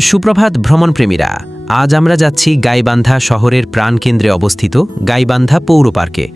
সুপ্রভাত, ভ্রমণপ্রেমীরা। আজ আমরা যাচ্ছি গাইবান্ধা শহরের প্রাণকেন্দ্রে অবস্থিত গাইবান্ধা পৌর পার্কে।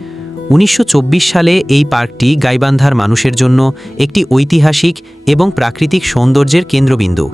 উনিশশো চব্বিশ সালে এই পার্কটি গাইবান্ধার মানুষের জন্য একটি ঐতিহাসিক এবং প্রাকৃতিক সৌন্দর্যের কেন্দ্রবিন্দু।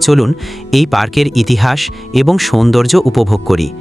চলুন, এই পার্কের ইতিহাস এবং সৌন্দর্য উপভোগ করি।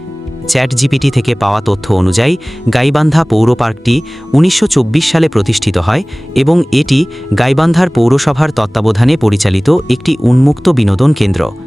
চ্যাট জিপিটি থেকে পাওয়া তথ্য অনুযায়ী, গাইবান্ধা পৌর পার্কটি উনিশশো চব্বিশ সালে প্রতিষ্ঠিত হয় এবং এটি গাইবান্ধার পৌরসভার তত্ত্বাবধানে পরিচালিত একটি উন্মুক্ত বিনোদন কেন্দ্র।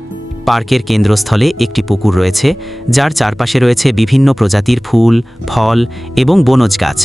পার্কের কেন্দ্রস্থলে একটি পুকুর রয়েছে, যার চারপাশে রয়েছে বিভিন্ন প্রজাতির ফুল, ফল এবং বনজ গাছ।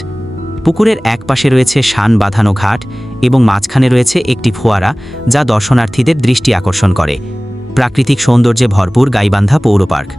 পুকুরের এক পাশে রয়েছে শান বাঁধানো ঘাট এবং মাঝখানে রয়েছে একটি ফোয়ারা, যা দর্শনার্থীদের দৃষ্টি আকর্ষণ করে। প্রাকৃতিক সৌন্দর্যে ভরপুর গাইবান্ধা পৌর পার্ক।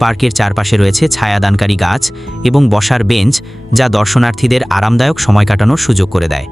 পার্কের চারপাশে রয়েছে ছায়াদানকারী গাছ এবং বসার বেঞ্চ, যা দর্শনার্থীদের আরামদায়ক সময় কাটানোর সুযোগ করে দেয়।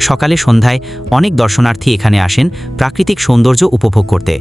সকালে সন্ধ্যায় অনেক দর্শনার্থী এখানে আসেন প্রাকৃতিক সৌন্দর্য উপভোগ করতে।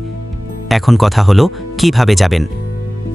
এখন কথা হলো, কীভাবে যাবেন?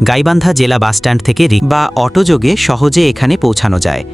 গাইবান্ধা জেলা বাসস্ট্যান্ড থেকে বা অটোযোগে সহজে এখানে পৌঁছানো যায়।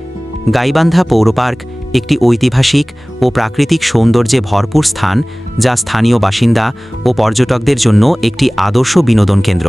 গাইবান্ধা পৌর পার্ক একটি ঐতিহাসিক ও প্রাকৃতিক সৌন্দর্যে ভরপুর স্থান, যা স্থানীয় বাসিন্দা ও পর্যটকদের জন্য একটি আদর্শ বিনোদন কেন্দ্র।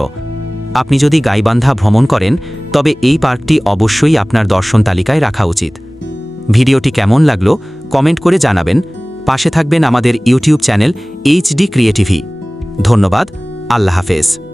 আপনি যদি গাইবান্ধা ভ্রমণ করেন, তবে এই পার্কটি অবশ্যই আপনার দর্শন তালিকায় রাখা উচিত। ভিডিওটি কেমন লাগল, কমেন্ট করে জানাবেন। পাশে থাকবেন আমাদের ইউটিউব চ্যানেল এইচডি ক্রিয়েটিভি। ধন্যবাদ। আল্লাহ হাফেজ।